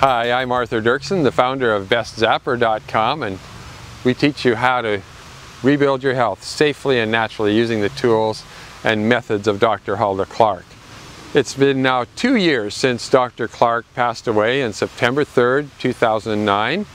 Hi, I'm Arthur Doerksen, the founder of BestZapper.com, and we teach you how to rebuild your health safely and naturally using the tools and methods of Dr. Hulda Clark. It's been now two years since Dr. Clark passed away in September 3rd, 2009,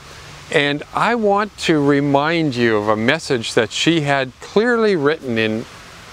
and I want to remind you of a message that she had clearly written in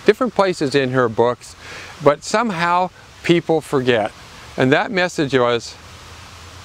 different places in her books, but somehow people forget. And that message was,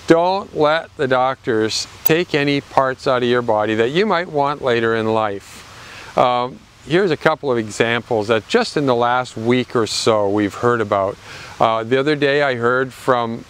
don't let the doctors take any parts out of your body that you might want later in life. Um, here's a couple of examples that just in the last week or so we've heard about. Uh, the other day I heard from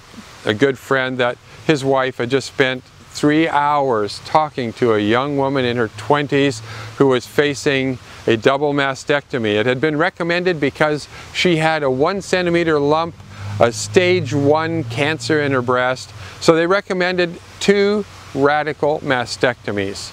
a good friend that his wife had just spent three hours talking to a young woman in her 20s who was facing a double mastectomy. It had been recommended because she had a one centimeter lump a stage one cancer in her breast. So they recommended two radical mastectomies.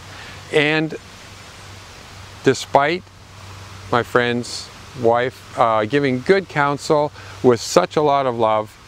And despite my friend's wife uh, giving good counsel with such a lot of love,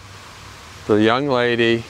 the young lady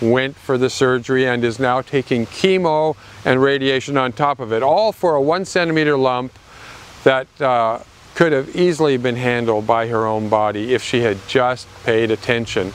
went for the surgery and is now taking chemo and radiation on top of it, all for a one centimeter lump that uh, could have easily been handled by her own body if she had just paid attention.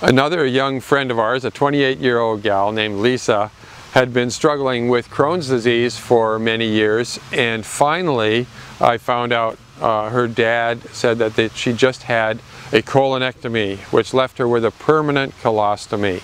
Another young friend of ours, a 28 year old gal named Lisa, had been struggling with Crohn's disease for many years and finally I found out uh, her dad said that, that she just had a colonectomy which left her with a permanent colostomy.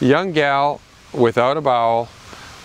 Young gal without a bowel,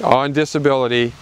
on disability,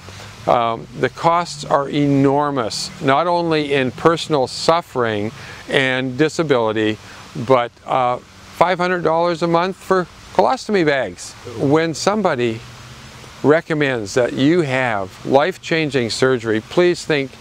um, the costs are enormous, not only in personal suffering and disability, but uh, $500 a month for colostomy bags. When somebody recommends that you have life-changing surgery, please think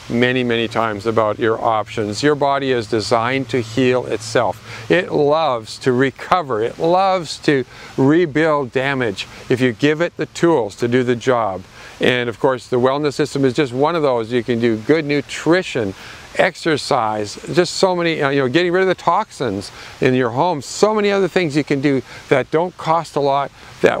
many, many times about your options. Your body is designed to heal itself. It loves to recover. It loves to rebuild damage if you give it the tools to do the job. And of course, the wellness system is just one of those. You can do good nutrition, exercise, just so many, uh, you know, getting rid of the toxins in your home, so many other things you can do that don't cost a lot that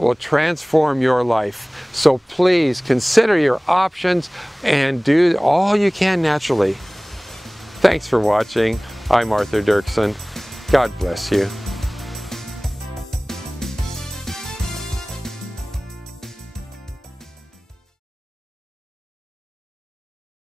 will transform your life. So please consider your options and do all you can naturally. Thanks for watching. I'm Arthur Doerksen. God bless you.